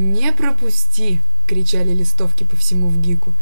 «Не пропусти!» — кричали листовки по всему ВГИКу.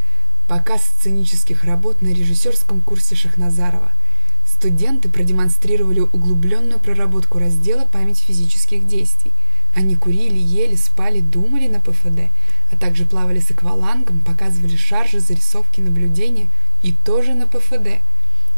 Показ сценических работ на режиссерском курсе Шахназарова. Студенты продемонстрировали углубленную проработку раздела «Память физических действий». Они курили, ели, спали, думали на ПФД, а также плавали с аквалангом, показывали шаржи, зарисовки, наблюдения и тоже на ПФД.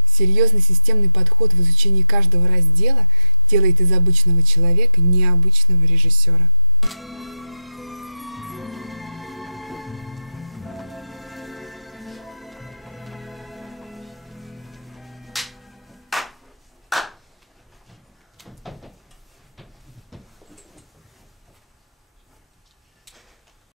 Серьезный системный подход в изучении каждого раздела делает из обычного человека необычного режиссера.